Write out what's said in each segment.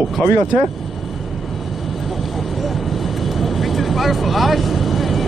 오, 가위 같아? 밑에 빠졌어. 아이씨.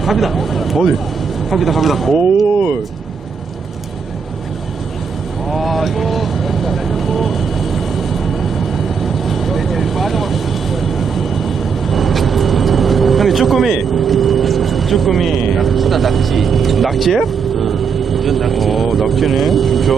갑이다. 어디? 갑이다, 갑이다. 오, 아, 이거. 형님, 쭈꾸미. 쭈꾸미. 낙지다, 낙지. 낙지에? 응. 이건 낙지. 오, 낙지네. 진짜.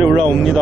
마리 올라옵니다.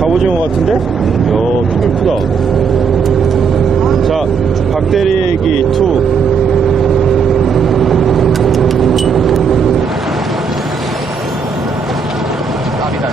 갑오징어 같은데? 이야, super 크다. 자, 박대리기 2. 갑이다.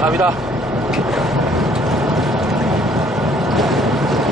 갑이다, 갑이다.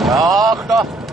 야, 크다.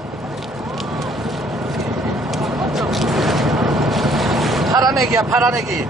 파란 애기야, 파란 애기.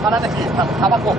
파란 애기. 다, 다 바꿔.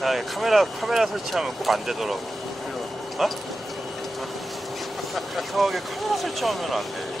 자, 카메라, 카메라 설치하면 꼭 안 되더라고. 어? 이상하게 카메라 설치하면 안 돼.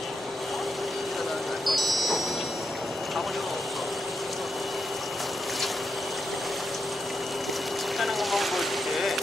하는 것만 보여줄게.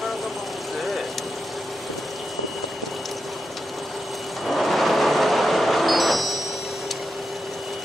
하는 것만 보면 돼.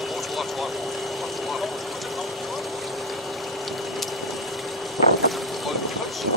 오, 좋아, 좋아, 좋아, 좋아. 어, 그렇지.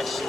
야씨.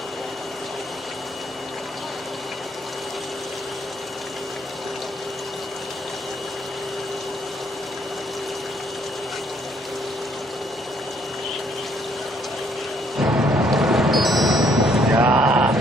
야.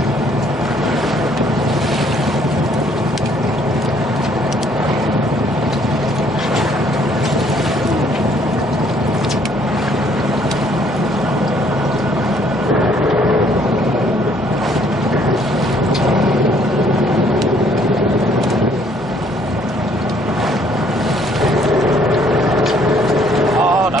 아, 나.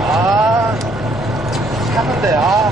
아, 샀는데, 아.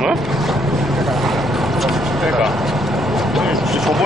어? 그러니까.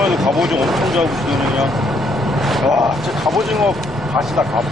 저번에도 갑오징어 엄청 잡으시더니 그냥. 와, 진짜 갑오징어 밭이다, 갑.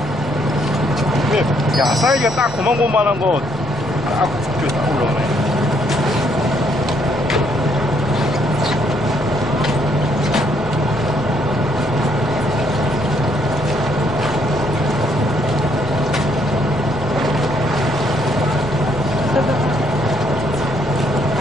근데, 야, 사이즈가 딱 고만고만한 거, 딱, 이렇게 딱 올라오네.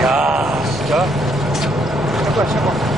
야, 진짜. 잠깐, 잠깐.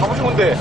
갑오징어인데.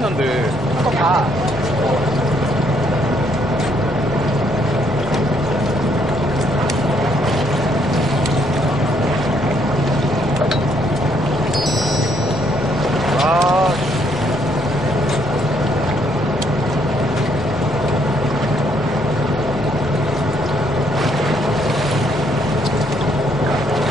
좀 기다렸다 했는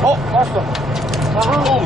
데. 잠깐 봐. 어.